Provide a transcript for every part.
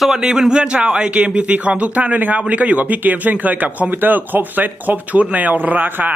สวัสดีเพื่อนๆชาวไอเกม PC คอมทุกท่านด้วยนะครับ วันนี้ก็อยู่กับพี่เกมเช่นเคยกับคอมพิวเตอร์ครบเซตครบชุดในราคา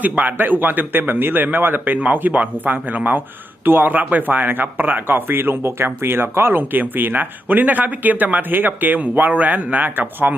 9,990 บาท ได้อุปกรณ์เต็มๆ แบบนี้เลย ไม่ว่าจะเป็นเมาส์คีย์บอร์ดหูฟังแผ่นรองเมาส์ตัวรับ Wi-Fi นะครับ ประกอบฟรี ลงโปรแกรมฟรี แล้วก็ลงเกมฟรีนะ วันนี้นะครับ พี่เกมจะมาเทสกับเกม Valorant นะ กับคอม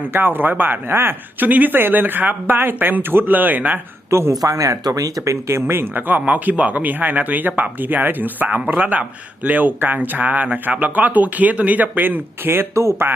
9,900 บาทอะชุดนี้พิเศษเลยนะครับ ได้เต็มชุดเลยนะ ตัวหูฟังเนี่ยตัวนี้จะเป็นเกมมิ่งแล้วก็เมาส์คีย์บอร์ดก็มีให้นะ ตัวนี้จะปรับ DPI ได้ถึง 3 ระดับเร็วกลางช้านะครับ แล้วก็ตัวเคสตัวนี้จะเป็นเคสตู้ป่า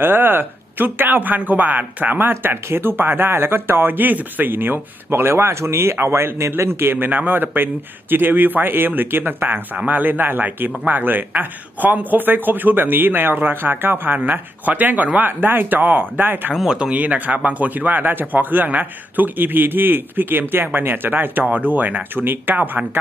เออ ชุด 9,000กว่าบาท สามารถจัดเคสตู้ปลาได้ แล้วก็จอ 24 นิ้ว บอกเลยว่าชุดนี้เอาไว้เน้นเล่นเกมเลยนะ ไม่ว่าจะเป็น GTA V 5 M หรือเกมต่างๆ สามารถเล่นได้หลายเกมมากๆเลย อะ คอมครบเซตครบชุดแบบนี้ในราคา 9,000 นะ ขอแจ้งก่อนว่าได้จอได้ทั้งหมดตรงนี้นะครับ บางคนคิดว่าได้เฉพาะเครื่องนะ ทุก EP ที่พี่เกมแจ้งไปเนี่ยจะได้จอด้วยนะ ชุดนี้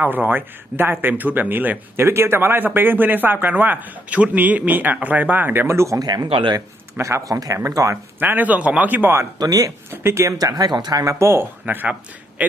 9,900 ได้เต็มชุดแบบนี้เลย เดี๋ยวพี่เกมจะมาไล่สเปคให้เพื่อนได้ทราบกันว่าชุดนี้มีอะไรบ้าง เดี๋ยวมาดูของแถมกันก่อนเลย นะครับของแถมกันก่อนนะในส่วนของเมาส์คีย์บอร์ดตัวนี้พี่เกมจัดให้ของทาง n a p o นะครับ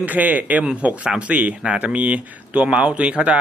NK M634 นะจะมีตัวเมาส์ตัวนี้เขาจะ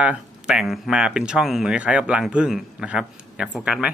แต่งมาเป็นช่องเหมือนคล้ายกับรังผึ้งนะครับ อยากโฟกัสไหม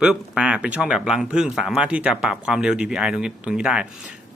ปุ๊บมาเป็นช่องแบบรังผึ้งสามารถที่จะปรับความเร็ว DPI ตรงนี้ตรงนี้ได้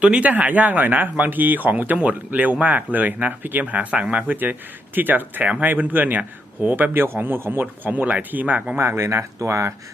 ตัวนี้จะหายากหน่อยนะ บางทีของจะหมดเร็วมากเลยนะ พี่เกมหาสั่งมาเพื่อจะที่จะแถมให้เพื่อนๆเนี่ย โหแป๊บเดียวของหมดของหมดของหมดหลายที่มากมากๆเลยนะ ตัว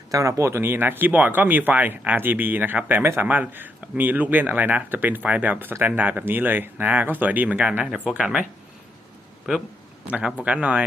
เจ้านาโปตัวนี้นะคีย์บอร์ดก็มีไฟ RGB นะครับ แต่ไม่สามารถมีลูกเล่นอะไรนะ จะเป็นไฟแบบสแตนดาร์ดแบบนี้เลยนะ ก็สวยดีเหมือนกันนะ เดี๋ยวโฟกัสไหมปึ๊บนะครับโฟกัสหน่อย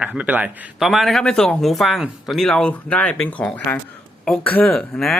อะไม่เป็นไร ต่อมานะครับในส่วนของหูฟัง ตัวนี้เราได้เป็นของทางโอเคอร์นะ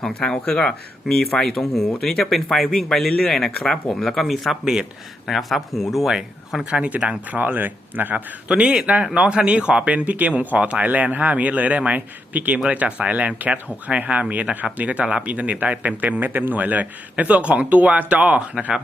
ของทางโอเคอก็มีไฟอยู่ตรงหู ตัวนี้จะเป็นไฟวิ่งไปเรื่อยๆนะครับผมแล้วก็มีซับเบสนะครับซับหูด้วยค่อนข้างที่จะดังเพราะเลยนะครับตัวนี้นะน้องท่านนี้ขอเป็นพี่เกมผมขอสายแลน 5 เมตรเลยได้ไหมพี่เกมก็เลยจัดสายแลนแคท6ให้ 5 เมตรนะครับนี่ก็จะรับอินเทอร์เน็ตได้เต็มเต็มๆเม็ดเต็มหน่วยเลย ในส่วนของตัวจอนะครับ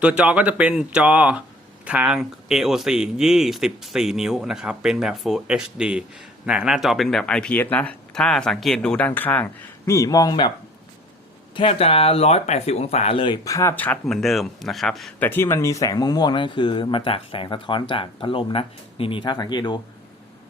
ตัวจอก็จะเป็นจอทาง AOC 24 นิ้วนะครับเป็นแบบ Full HD นะหน้าจอเป็นแบบ IPS นะ ถ้าสังเกตดูด้านข้าง นี่มองแบบแทบจะ 180 องศาเลยภาพชัดเหมือนเดิมนะครับ แต่ที่มันมีแสงม่วงๆนั่นก็คือ มาจากแสงสะท้อนจากพัดลมนะ นี่นี่ถ้าสังเกตดู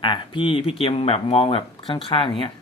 อะพี่พี่เกมแบบมองแบบข้างๆอย่างเงี้ย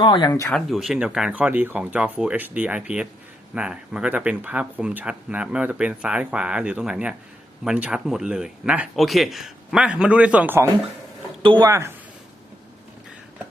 ก็ยังชัดอยู่เช่นเดียวกันข้อดีของจอ Full HD IPS นะมันก็จะเป็นภาพคมชัดนะ ไม่ว่าจะเป็นซ้ายขวาหรือตรงไหนเนี่ย มันชัดหมดเลยนะ โอเค มามาดูในส่วนของตัว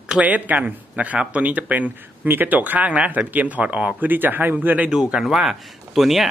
เคลสกันนะครับ ตัวนี้จะเป็น มีกระจกข้างนะ แต่พี่เกมถอดออกเพื่อที่จะให้เพื่อนๆได้ดูกันว่า ตัวเนี้ย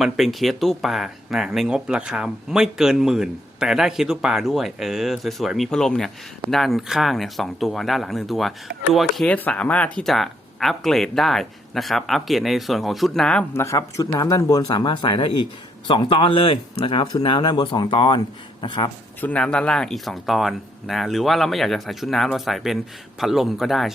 มันเป็นเคสตู้ปลานะในงบราคาไม่เกินหมื่น แต่ได้เคสตู้ปลาด้วย เออ สวยๆ มีพัดลมเนี่ย ด้านข้างเนี่ยสองตัว ด้านหลังหนึ่งตัว ตัวเคสสามารถที่จะ อัปเกรดได้นะครับ อัปเกรดในส่วนของชุดน้ำนะครับ ชุดน้ำด้านบนสามารถใส่ได้อีก 2 ตอนเลยนะครับ ชุดน้ำด้านบน 2 ตอนนะครับ ชุดน้ำด้านล่างอีก 2 ตอนนะ หรือว่าเราไม่อยากจะใส่ชุดน้ำเราใส่เป็นพัดลมก็ได้เ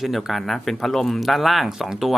ช่นเดียวกันนะ เป็นพัดลมด้านล่าง 2 ตัว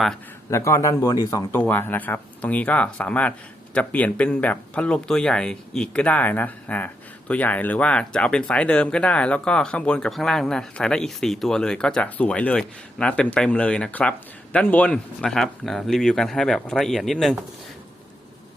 แล้วก็ด้านบนอีก 2 ตัวนะครับ ตรงนี้ก็สามารถจะเปลี่ยนเป็นแบบพัดลมตัวใหญ่อีกก็ได้นะ อ่า ตัวใหญ่หรือว่าจะเอาเป็นไซส์เดิมก็ได้ แล้วก็ข้างบนกับข้างล่างนะ ใส่ได้อีก 4 ตัวเลยก็จะสวยเลยนะเต็มๆเลยนะครับ ด้านบนนะครับนะรีวิวกันให้แบบละเอียดนิดนึง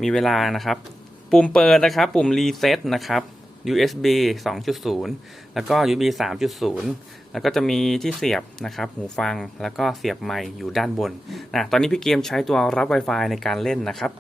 มีเวลานะครับ ปุ่มเปิดนะครับ ปุ่มรีเซ็ตนะครับ USB 2.0 แล้วก็ USB 3.0 แล้วก็จะมีที่เสียบนะครับ หูฟังแล้วก็เสียบไมค์อยู่ด้านบนนะตอนนี้พี่เกมใช้ตัวรับ Wi-Fi ในการเล่นนะครับ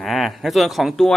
นะในส่วนของตัว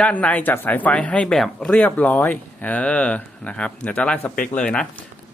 ด้านในจัดสายไฟให้แบบเรียบร้อย เออนะครับ เดี๋ยวจะไล่สเปคเลยนะ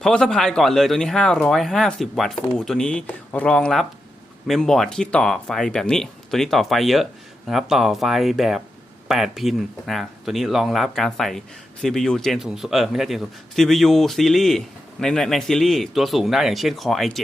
power supply ก่อนเลยตัวนี้ 550 วัตต์ฟูลตัวนี้รองรับเมมบอร์ดที่ต่อไฟแบบนี้ ตัวนี้ต่อไฟเยอะนะครับ ต่อไฟแบบ 8 พินนะ ตัวนี้รองรับการใส่ CPU เจนสูงสุด เออ ไม่ใช่เจนสูง CPU ซีรีส์ในในในซีรีส์ตัวสูงได้อย่างเช่น Core i7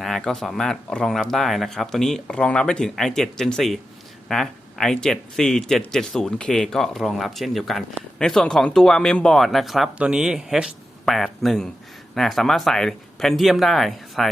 นะ ก็สามารถรองรับได้นะครับ ตัวนี้รองรับไปถึง i7 Gen 4นะ i7 4770K ก็รองรับเช่นเดียวกัน ในส่วนของตัวเมมบอร์ดนะครับ ตัวนี้ H81 นะสามารถใส่ Pentium ได้ ใส่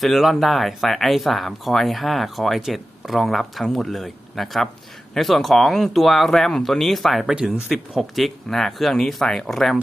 Celeron ได้ ใส่ i3 Core i5 Core i7 รองรับทั้งหมดเลยนะครับ ในส่วนของตัว RAM ตัวนี้ใส่ไปถึง 16จิกนะเครื่องนี้ใส่ RAM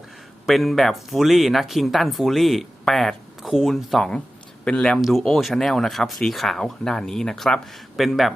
16 เป็นแบบ Fully นะ Kington Fully 8คูณ2เป็น RAM Duo Channel นะครับ สีขาวด้านนี้นะครับ เป็นแบบ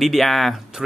DDR3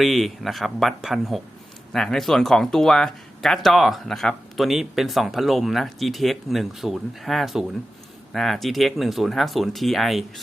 นะครับ บัตพันหกนะในส่วนของตัว การ์ดจอนะครับ ตัวนี้เป็น 2 พัดลมนะ GTX 1050นะ GTX 1050 Ti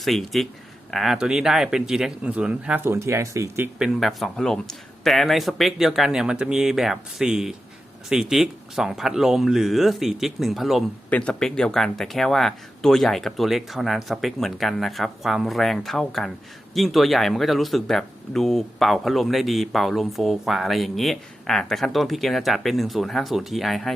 4 g ิกอ่าตัวนี้ได้เป็น GTX 1050 Ti 4 g ิกเป็นแบบ 2 พัดลม แต่ในสเปคเดียวกันเนี่ยมันจะมีแบบ 4 4จิก2 พัดลม หรือ4จิก1 พัดลม เป็นสเปคเดียวกัน แต่แค่ว่าตัวใหญ่กับตัวเล็กเท่านั้นสเปคเหมือนกันนะครับ ความแรงเท่ากัน ยิ่งตัวใหญ่มันก็จะรู้สึกแบบดูเป่าพัดลมได้ดี เป่าลมโฟกว่าอะไรอย่างนี้อะแต่ขั้นต้นพี่เกมจะจัดเป็น 1050 Ti ให้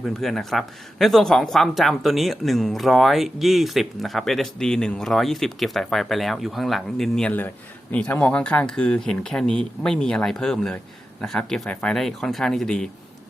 เพื่อนๆนะครับ ในส่วนของความจำตัวนี้ 120 นะครับ SSD 120 เก็บสายไฟไปแล้วอยู่ข้างหลังเนียนๆเลย นี่ถ้ามองข้างๆ คือเห็นแค่นี้ไม่มีอะไรเพิ่มเลยนะครับเก็บสายไฟได้ค่อนข้างที่จะดี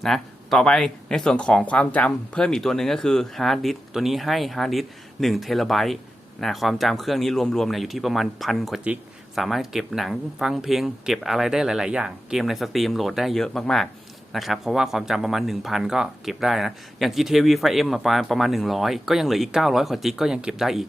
นะ ต่อไปในส่วนของความจำเพิ่มอีกตัวหนึ่งก็คือฮาร์ดดิสตัวนี้ให้ฮาร์ดดิส1เทราไบต์นะความจำเครื่องนี้รวมๆเนี่ยอยู่ที่ประมาณพันกว่าจิก สามารถเก็บหนังฟังเพลง เก็บอะไรได้หลาย ๆ อย่าง เกมในสตรีมโหลดได้เยอะมากๆนะครับเพราะว่าความจำประมาณ 1,000 ก็เก็บได้นะ อย่าง GTV 5M มาประมาณ 100 ก็ยังเหลืออีก 900กว่าจิกก็ยังเก็บได้อีก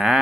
นะ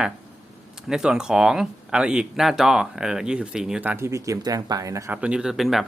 ในส่วนของอะไรอีกหน้าจอเออ24 นิ้วตามที่พี่เกมแจ้งไปนะครับ ตัวนี้จะเป็นแบบ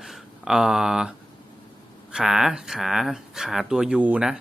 เอ่อ ขาขาขาตัว U นะ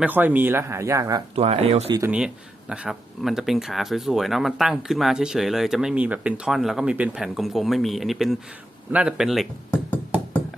ไม่ค่อยมีแล้วหายากแล้วตัว ALC ตัวนี้นะครับ มันจะเป็นขาสวยๆเนาะมันตั้งขึ้นมาเฉยๆเลย จะไม่มีแบบเป็นท่อน แล้วก็มีเป็นแผ่นกลมๆไม่มี อันนี้เป็นน่าจะเป็นเหล็ก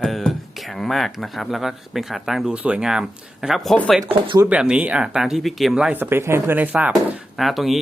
เออแข็งมากนะครับ แล้วก็เป็นขาตั้งดูสวยงามนะครับครบเฟสครบชุดแบบนี้อะตามที่พี่เกมไล่สเปคให้เพื่อนได้ทราบนะตรงนี้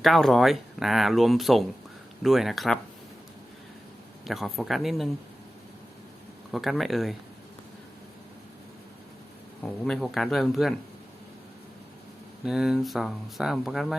9,900นะรวมส่งด้วยนะครับเดี๋ยวขอโฟกัสนิดนึงโฟกัสไม่เอ่ย โอ้ไม่โฟกัสด้วยเพื่อนๆหนึ่งสองสามโฟกัสไหม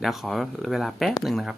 เดี๋ยวขอเวลาแป๊บหนึ่งนะครับ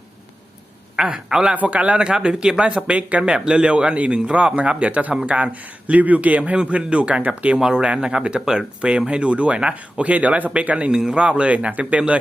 อะเอาละโฟกัสแล้วนะครับ เดี๋ยวพี่เกมไล่สเปคกันแบบเร็วๆกันอีกหนึ่งรอบนะครับ เดี๋ยวจะทำการรีวิวเกมให้เพื่อนๆดูกันกับเกม Valorant นะครับ เดี๋ยวจะเปิดเฟรมให้ดูด้วยนะ โอเค เดี๋ยวไล่สเปคกันอีกหนึ่งรอบเลยนะเต็มๆเลย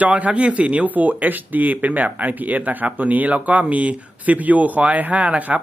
จอครับ24 นิ้ว Full HD เป็นแบบ IPS นะครับ ตัวนี้แล้วก็มี CPU Core i5 นะครับ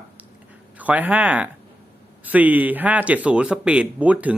Core i5 4570สปีดบูตถึง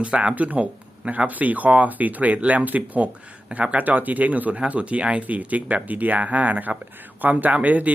3.6 นะครับ 4 คอ 4 เทรดแรม16 นะครับ การ์ดจอ GTX 1050 Ti 4 g b แบบ DDR5 นะครับ ความจำ SSD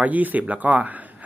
120 แล้วก็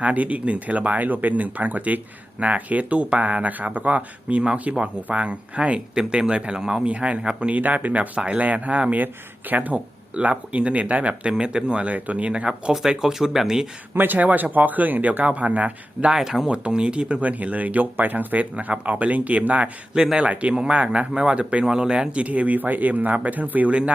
ฮาร์ดดิสก์อีก1เทราไบต์รวมเป็น 1,000 กว่าจิกนะเคสตู้ปลานะครับ แล้วก็มีเมาส์คีย์บอร์ดหูฟังให้เต็มๆเลยแผ่นรองเมาส์มีให้นะครับ ตัวนี้ได้เป็นแบบสายแลน 5 เมตร แคท6 รับอินเทอร์เน็ตได้แบบเต็มเม็ดเต็มหน่วยเลยตัวนี้นะครับครบเซตครบชุดแบบนี้ไม่ใช่ว่าเฉพาะเครื่องอย่างเดียว 9,000 นะ ได้ทั้งหมดตรงนี้ที่เพื่อนๆเห็นเลยยกไปทั้งเซตนะครับเอาไปเล่นเกมได้เล่นได้หลายเกมมากๆนะ ไม่ว่าจะเป็น Valorant GTA V 5M นะ Battlefield เล่นไ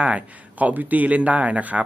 ด้ Call of Duty เล่นได้นะครับ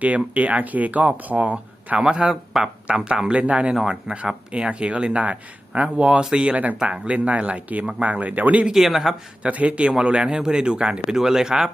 เกม ARK ก็พอถามว่าถ้าปรับต่ำๆเล่นได้แน่นอนนะครับ ARK ก็เล่นได้นะ War C อะไรต่างๆ เล่นได้หลายเกมมากๆเลย เดี๋ยววันนี้พี่เกมนะครับ จะเทสเกม Valorant ให้เพื่อนๆได้ดูกัน เดี๋ยวไปดูกันเลยครับ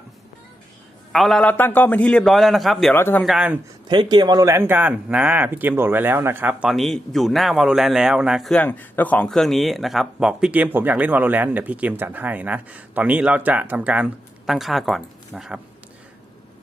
เอาละเราตั้งกล้องเป็นที่เรียบร้อยแล้วนะครับ เดี๋ยวเราจะทำการเทสเกม Valorant กันนะพี่เกมโหลดไว้แล้วนะครับ ตอนนี้อยู่หน้า Valorant แล้วนะเครื่องเจ้าของเครื่องนี้นะครับบอกพี่เกมผมอยากเล่น Valorant เดี๋ยวพี่เกมจัดให้นะ ตอนนี้เราจะทำการตั้งค่าก่อนนะครับ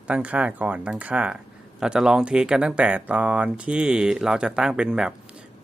ตั้งค่าก่อนตั้งค่า เราจะลองเทสกันตั้งแต่ตอนที่เราจะตั้งเป็นแบบ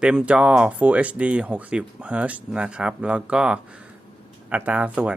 เต็มจอ Full HD 60 Hz นะครับ แล้วก็อัตราส่วน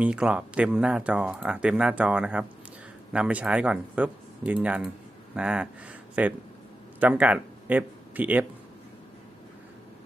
มีกรอบเต็มหน้าจออะเต็มหน้าจอนะครับ นำไปใช้ก่อนปุ๊บยืนยันนะเสร็จจำกัด fps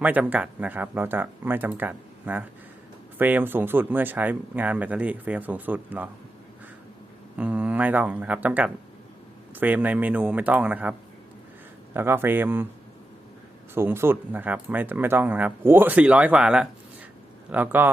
ไม่จำกัดนะครับ เราจะไม่จำกัดนะเฟรมสูงสุดเมื่อใช้งานแบตเตอรี่เฟรมสูงสุดเหรอไม่ต้องนะครับจำกัดเฟรมในเมนูไม่ต้องนะครับ แล้วก็เฟรมสูงสุดนะครับ ไม่ไม่ต้องนะครับโหสี่ร้อยกว่าแล้ว แล้วก็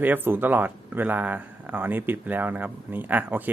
FF สูงตลอดเวลาอ๋ออันนี้ปิดไปแล้วนะครับอันนี้อะโอเค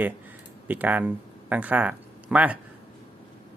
ปิดการตั้งค่า มา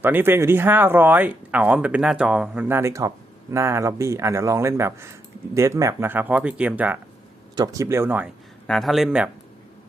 ตอนนี้เฟรมอยู่ที่ 500อ๋อมันเป็นหน้าจอหน้าเดสก์ท็อปหน้าล็อบบี้อะเดี๋ยวลองเล่นแบบเดสแมปนะครับ เพราะพี่เกมจะจบคลิปเร็วหน่อยนะถ้าเล่นแบบ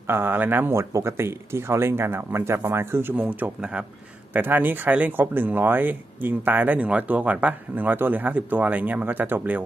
เอ่ออะไรนะโหมดปกติที่เขาเล่นกันอะมันจะประมาณครึ่งชั่วโมงจบนะครับ แต่ถ้านี้ใครเล่นครบ 100 ยิงตายได้ 100 ตัวก่อนปะ100 ตัวหรือ 50 ตัวอะไรเงี้ยมันก็จะจบเร็ว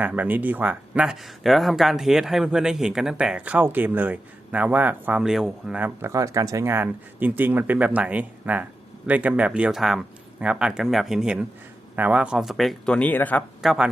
นะแบบนี้ดีกว่านะเดี๋ยวเราทำการเทสให้เพื่อนๆได้เห็นกันตั้งแต่เข้าเกมเลย นะว่าความเร็วนะครับแล้วก็การใช้งานจริง ๆ มันเป็นแบบไหนนะเล่นกันแบบเรียลไทม์นะครับอัดกันแบบเห็นๆนะว่าคอมสเปคตัวนี้นะครับ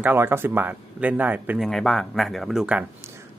9,990 บาทเล่นได้เป็นยังไงบ้างนะเดี๋ยวเรามาดูกัน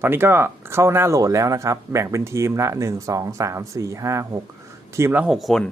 ตอนนี้ก็เข้าหน้าโหลดแล้วนะครับ แบ่งเป็นทีมละ 1 2 3 4 5 6 ทีมละ 6 คน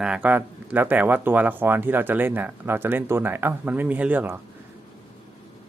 นะก็แล้วแต่ว่าตัวละครที่เราจะเล่นน่ะเราจะเล่นตัวไหนอ้าวมันไม่มีให้เลือกเหรอ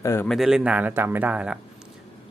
เออไม่ได้เล่นนานแล้วจำไม่ได้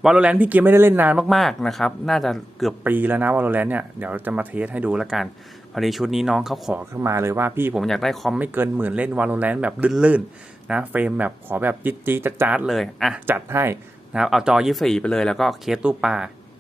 ว Valorant พี่เกมไม่ได้เล่นนานมากๆนะครับ น่าจะเกือบปีแล้วนะ Valorant เนี่ย เดี๋ยวจะมาเทสให้ดูแล้วกัน พอดีชุดนี้น้องเขาขอเข้ามาเลยว่าพี่ผมอยากได้คอมไม่เกินหมื่นเล่น Valorant แบบลื่นๆนะเฟรมแบบขอแบบจิ๊ดจี๊ดจ๊าดเลย อะจัดให้นะครับเอาจอ 24 ไปเลยแล้วก็เคสตู้ปลา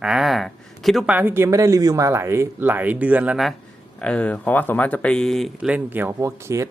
อ่าเคสตู้ปลาพี่เกมไม่ได้รีวิวมาหลายหลายเดือนแล้วนะ เออเพราะว่าสมมติจะไปเล่นเกี่ยวกับพวกเคส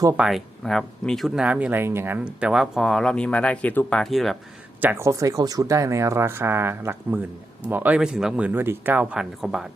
ทั่วไปนะครับ มีชุดน้ำมีอะไรอย่างนั้น แต่ว่าพอรอบนี้มาได้เคสตู้ปลาที่แบบ จัดครบเซตครบชุดได้ในราคาหลักหมื่น บอกเอ้ยไม่ถึงหลักหมื่นด้วยดิเก้าพันกว่าบาท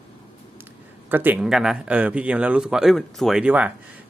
ก็เจ๋งเหมือนกันนะเออพี่เกมแล้วรู้สึกว่าเอ้ยสวยดีว่ะ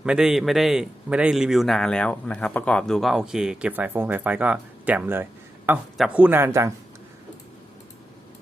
ไม่ได้ไม่ได้ไม่ได้รีวิวนานแล้วนะครับ ประกอบดูก็โอเค เก็บสายฟงสายไฟก็แจ่มเลย เอ้าจับคู่นานจัง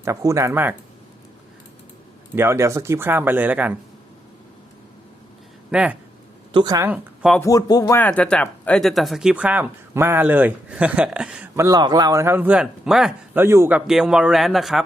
จับคู่นานมาก เดี๋ยวเดี๋ยวสกิปข้ามไปเลยแล้วกัน แน่ ทุกครั้งพอพูดปุ๊บว่าจะจับเอ้ยจะจัดสคริปข้ามมาเลย มันหลอกเรานะครับเพื่อนๆมาเราอยู่กับเกม Valorant นะครับ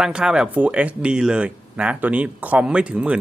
ตั้งค่าแบบ Full HD เลยนะ ตัวนี้คอมไม่ถึงหมื่น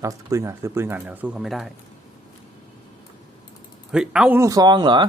เราซื้อปืนก่อนซื้อปืนก่อนเดี๋ยวสู้เขาไม่ได้ เฮ้ย เอ้า ลูกซองเหรอ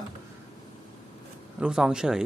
ลูกซองเฉย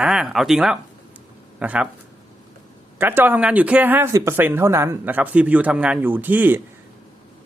อ่า เอาจริงแล้วนะครับการ์ดจอทำงานอยู่แค่ 50%เท่านั้นนะครับ CPU ทำงานอยู่ที่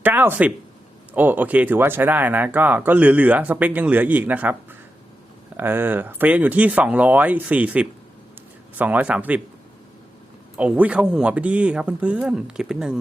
90 โอ้โอเค ถือว่าใช้ได้นะ ก็ก็เหลือๆสเปคยังเหลืออีกนะครับ เออเฟรมอยู่ที่ 240 230 โอ้ยเข้าหัวไปดีครับเพื่อนๆ เก็บเป็นหนึ่ง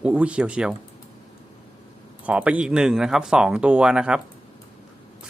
อยอุ้ยเชียวเชียวขอไปอีกหนึ่งนะครับ สองตัวนะครับ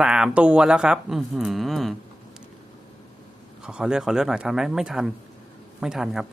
สามตัวแล้วครับ อือหือขอขอเลือกขอเลือกหน่อยทันไหมไม่ทัน ไม่ทันครับ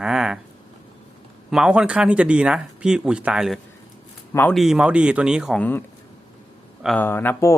อ่า เมาส์ค่อนข้างที่จะดีนะ พี่อุ้ยตายเลย เมาส์ดีเมาส์ดีตัวนี้ของเอ่อนัปโป้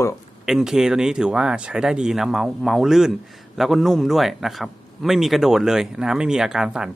NK ตัวนี้ถือว่าใช้ได้ดีนะเมาส์เมาส์ลื่น แล้วก็นุ่มด้วยนะครับ ไม่มีกระโดดเลยนะไม่มีอาการสั่น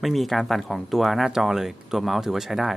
ไม่มีการสั่นของตัวหน้าจอเลย ตัวเมาส์ถือว่าใช้ได้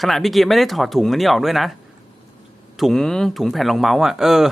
ขนาดพี่เกมไม่ได้ถอดถุงอันนี้ออกด้วยนะ ถุงถุงแผ่นรองเมาส์อะเออ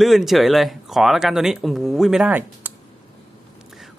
ลื่นเฉยเลย ขอแล้วกันตัวนี้โอ้โหไม่ได้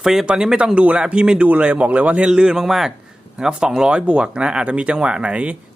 ฟรมตอนนี้ไม่ต้องดูแล้วพี่ไม่ดูเลยบอกเลยว่าเล่นลื่นมากๆนะครับสองร้อยบวกนะอาจจะมีจังหวะไหน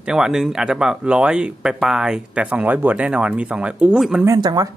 จังหวะหนึ่งอาจจะแบบร้อยปลายแต่สองร้อยบวกแน่นอนมีสองร้อยอุ้ยมันแม่นจังวะ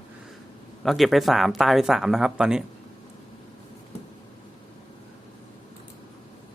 เราเก็บไปสามตายไปสามนะครับ ตอนนี้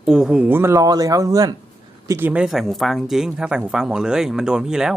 โอ้โหมันรอเลยครับเพื่อนๆพี่กีไม่ได้ใส่หูฟังจริงถ้าใส่หูฟังบอกเลย มันโดนพี่แล้ว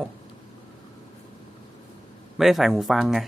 ไม่ได้ใส่หูฟังไง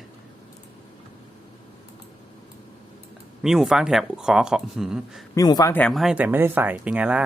มีหูฟังแถมขอขอหืมมีหูฟังแถมให้แต่ไม่ได้ใส่เป็นไงล่ะ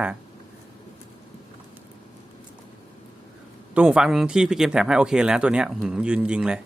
ตัวหูฟังที่พี่เกมแถมให้โอเคแล้วตัวเนี้ยหืมยืนยิงเลย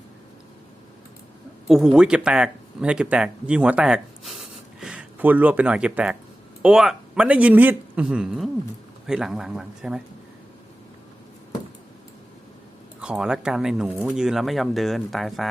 โอ้โหเก็บแตก ไม่ใช่เก็บแตก ยิงหัวแตก พูดรวบไปหน่อยเก็บแตก โอ้มันได้ยินพิษอื้อหือเฮ้ยหลังหลังหลังใช่ไหมขอละกันไอ้หนู ยืนแล้วไม่ยอมเดินตายซะ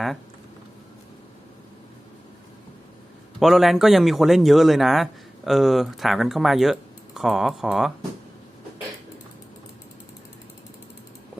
วอลเลนก็ยังมีคนเล่นเยอะเลยนะ เออ ถามกันเข้ามาเยอะ ขอขอ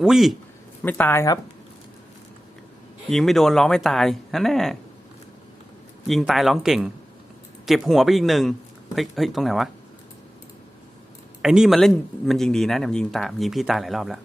อุ้ย ไม่ตายครับ ยิงไม่โดนร้องไม่ตายนั่นแน่ ยิงตายร้องเก่ง เก็บหัวไปอีกหนึ่ง เฮ้ย เฮ้ย ตรงไหนวะ ไอ้นี่มันเล่นมันยิงดีนะเนี่ยมันยิงตายมันยิงพี่ตายหลายรอบแล้ว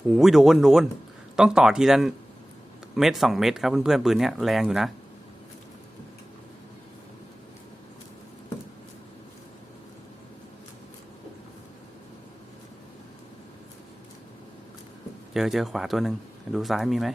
โอ้ยโดนโดน ต้องต่อทีละเม็ดสองเม็ดครับเพื่อนๆปืนเนี้ยแรงอยู่นะ เจอเจอขวาตัวหนึ่งดูซ้ายมีไหม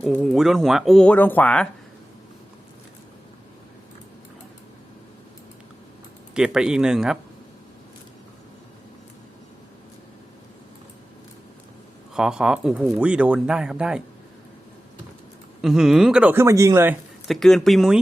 โอ้โหโดนหัว โอ้โหโดนขวา เก็บไปอีกหนึ่งครับ อขอโอ้โหโดนได้ครับได้ อือหือกระโดดขึ้นมายิงเลย จะเกินปีมุ้ย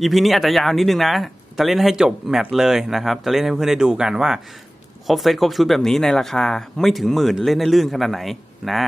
อีพีนี้อาจจะยาวนิดนึงนะ จะเล่นให้จบแมตช์เลยนะครับ จะเล่นให้เพื่อนได้ดูกันว่า ครบเซตครบชุดแบบนี้ในราคาไม่ถึงหมื่นเล่นได้ลื่นขนาดไหนนะ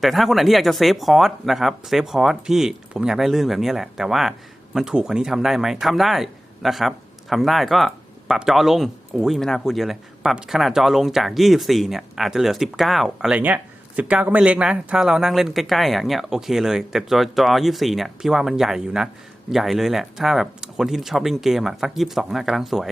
แต่ถ้าคนไหนที่อยากจะเซฟคอร์สนะครับเซฟคอร์สพี่ผมอยากได้ลื่นแบบนี้แหละ แต่ว่ามันถูกกว่านี้ทำได้ไหมทำได้นะครับทำได้ก็ ปรับจอลงอุ้ยไม่น่าพูดเยอะเลย ปรับขนาดจอลงจาก 24 เนี่ย อาจจะเหลือ 19 อะไรเงี้ย 19 ก็ไม่เล็กนะ ถ้าเรานั่งเล่นใกล้ๆอะเนี่ยโอเคเลย แต่จอจอ 24 เนี่ย พี่ว่ามันใหญ่อยู่นะ ใหญ่เลยแหละ ถ้าแบบคนที่ชอบเล่นเกมอะสัก 22อะกำลังสวย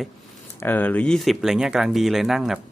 เออหรือ 20 อะไรเงี้ยกำลังดีเลยนั่งแบบ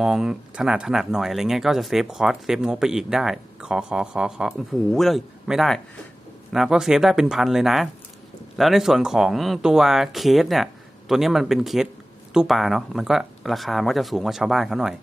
มองถนัดถนัดหน่อยอะไรเงี้ยก็จะเซฟคอสเซฟงบไปอีกได้ ขอขอขอขอโอ้โหเลยไม่ได้นะก็เซฟได้เป็นพันเลยนะ แล้วในส่วนของตัวเคสเนี่ย ตัวนี้มันเป็นเคสตู้ปลาเนาะมันก็ราคามันก็จะสูงกว่าชาวบ้านเขาหน่อย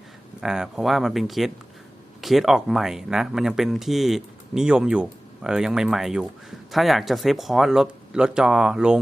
อ่าเพราะว่ามันเป็นเคสเคสออกใหม่นะ มันยังเป็นที่นิยมอยู่เออยังใหม่ ๆอยู่ ถ้าอยากจะเซฟคอสลดลดจอลง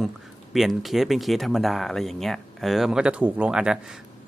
เปลี่ยนเคสเป็นเคสธรรมดาอะไรอย่างเงี้ยเออมันก็จะถูกลงอาจจะ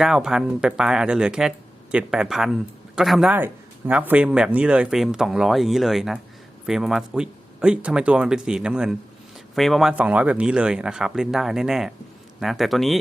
9,000ไปปลายๆอาจจะเหลือแค่7-8,000 ก็ทำได้นะครับเฟรมแบบนี้เลยเฟรม 200 อย่างนี้เลยนะเฟรมประมาณอุ้ยเอ้ยทำไมตัวมันเป็นสีน้ำเงิน เฟรมประมาณ 200 แบบนี้เลยนะครับ เล่นได้แน่ๆ นะแต่ตัวนี้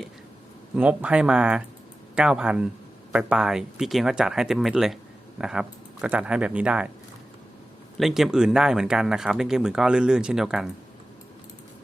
งบให้มา 9,000ปปลายๆพี่เกมก็จัดให้เต็มเม็ดเลยนะครับ ก็จัดให้แบบนี้ได้ เล่นเกมอื่นได้เหมือนกันนะครับ เล่นเกมอื่นก็ลื่นๆ เช่นเดียวกัน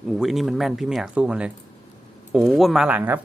อู้ยนนี้มันแม่นพี่ไม่อยากสู้มันเลยโอ้ยมาหลังครับ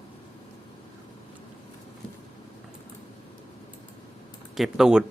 เก็บตูด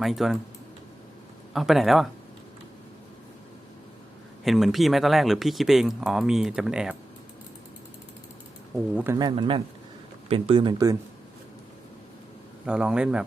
มาอีกตัวหนึงเอาไปไหนแล้วอะเห็นเหมือนพี่ไหมตอนแรกหรือพี่คิดเอง อ๋อมีแต่มันแอบ โอ้โหเป็นแม่นมันแม่น เป็นปืนเป็นปืน เราลองเล่นแบบ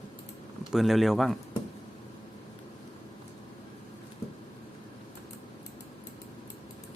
ปืนเร็วๆบ้าง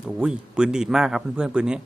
โอ้ยปืนดีดมากครับเพื่อนๆปืนนี้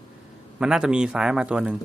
มันน่าจะมีซ้ายมาตัวหนึ่ง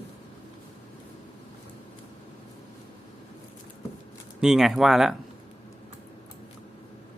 นี่ไงว่าแล้ว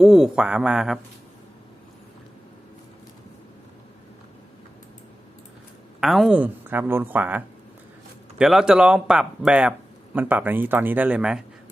อู้ขวามาครับเอ้า ครับโดนขวา เดี๋ยวเราจะลองปรับแบบมันปรับอย่างนี้ตอนนี้ได้เลยไหม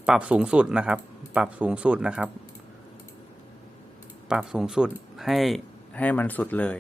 ปรับสูงสุดนะครับ ปรับสูงสุดนะครับ ปรับสูงสุดให้ให้มันสุดเลย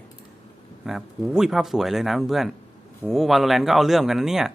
นะครับอุ้ยภาพสวยเลยนะเพื่อนๆโอ้วาโลแรนก็เอาเรื่องกันนะเนี่ย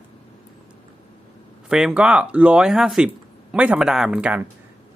เฟรมก็ร้อยห้าสิบไม่ธรรมดาเหมือนกัน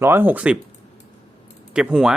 ร้อยหกสิบเก็บหัว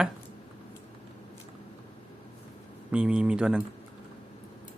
มีมีมีตัวหนึ่ง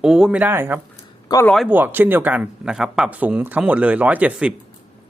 โอ้ไม่ได้ครับ ก็ร้อยบวกเช่นเดียวกันนะครับ ปรับสูงทั้งหมดเลยร้อยเจ็ดสิบ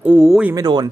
โอ้ยไม่โดน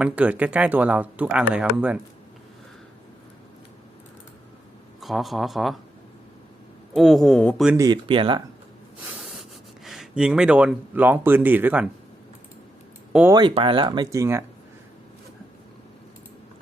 มันเกิดใกล้ ๆ ตัวเราทุกอันเลยครับเพื่อนๆขอขอขอ โอ้โห ปืนดีดเปลี่ยนละ ยิงไม่โดนร้องปืนดีดไว้ก่อน โอ้ยไปแล้วไม่จริงอะ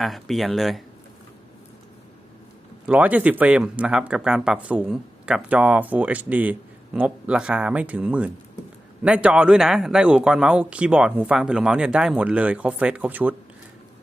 อะ เปลี่ยนเลยร้อยเจ็ดสิบเฟรมนะครับ กับการปรับสูง กับจอ Full HD งบราคาไม่ถึงหมื่น ได้จอด้วยนะ ได้อุปกรณ์เมาส์คีย์บอร์ดหูฟังเพลงเมาส์เนี่ยได้หมดเลยครบเซตครบชุด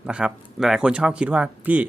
นะครับหลายคนชอบคิดว่าพี่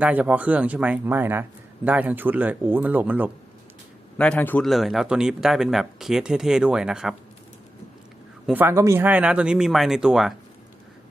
ได้เฉพาะเครื่องใช่ไหมไม่นะ ได้ทั้งชุดเลยโอ้ยมันหลบมันหลบ ได้ทั้งชุดเลย แล้วตัวนี้ได้เป็นแบบเคสเท่ๆด้วยนะครับ หูฟังก็มีให้นะ ตัวนี้มีไมค์ในตัว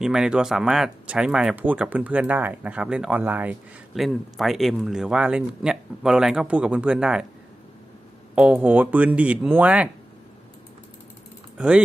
มีไมค์ในตัวสามารถใช้ไมค์พูดกับเพื่อนๆได้นะครับ เล่นออนไลน์ เล่นไฟเอ็มหรือว่าเล่นเนี่ยวอลเลนก็พูดกับเพื่อนๆได้ โอ้โห ปืนดีดมากเฮ้ย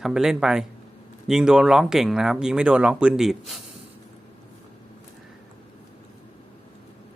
ทำไปเล่นไป ยิงโดนร้องเก่งนะครับ ยิงไม่โดนร้องปืนดีด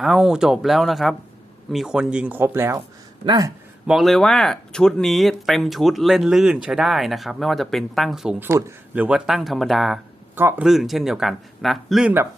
เอาจบแล้วนะครับ มีคนยิงครบแล้วนะบอกเลยว่าชุดนี้เต็มชุดเล่นลื่นใช้ได้นะครับ ไม่ว่าจะเป็นตั้งสูงสุด หรือว่าตั้งธรรมดาก็ลื่นเช่นเดียวกันนะลื่นแบบ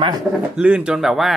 มาลื่นจนแบบว่า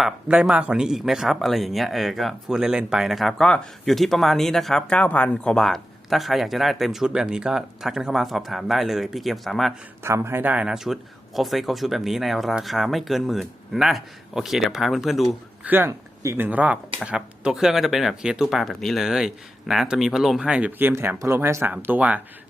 ปรับได้มากกว่านี้อีกไหมครับ อะไรอย่างเงี้ยเออก็พูดเล่นๆไปนะครับ ก็อยู่ที่ประมาณนี้นะครับ9,000กว่าบาท ถ้าใครอยากจะได้เต็มชุดแบบนี้ก็ทักกันเข้ามาสอบถามได้เลย พี่เกมสามารถทำให้ได้นะชุดครบเซตครบชุดแบบนี้ในราคาไม่เกินหมื่นนะโอเค เดี๋ยวพาเพื่อนๆดูเครื่อง อีกหนึ่งรอบนะครับ ตัวเครื่องก็จะเป็นแบบเคสตู้ปลาแบบนี้เลยนะจะมีพัดลมให้แบบเกมแถมพัดลมให้ 3 ตัว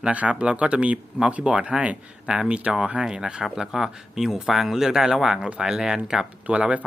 นะครับแล้วก็จะมีเมาส์คีย์บอร์ดให้นะมีจอให้นะครับแล้วก็มีหูฟังเลือกได้ระหว่างสายแลนกับตัวรับไวไฟ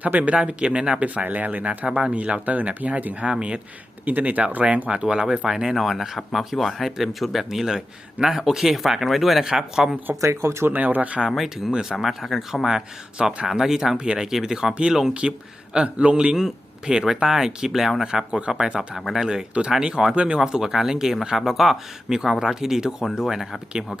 ถ้าเป็นไปได้พี่เกมแนะนำเป็นสายแลนเลยนะ ถ้าบ้านมีเราเตอร์เนี่ยพี่ให้ถึง 5 เมตร อินเทอร์เน็ตจะแรงกว่าตัวรับ Wi-Fi แน่นอนนะครับเมาส์คีย์บอร์ดให้เต็มชุดแบบนี้เลยนะโอเค ฝากกันไว้ด้วยนะครับความครบเซตครบชุดในราคาไม่ถึงหมื่นสามารถทักกันเข้ามาสอบถามได้ที่ทางเพจไอเกมบิติคอมพี่ลงคลิป เออลงลิงก์เพจไว้ใต้คลิปแล้วนะครับ กดเข้าไปสอบถามกันได้เลยสุดท้ายนี้ขอให้เพื่อนมีความสุขกับการเล่นเกมนะครับ แล้วก็มีความรักที่ดีทุกคนด้วยนะครับเกมของเ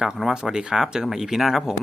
ก่าคำว่าสวัสดีครับ เจอกันใหม่ EP หน้าครับผม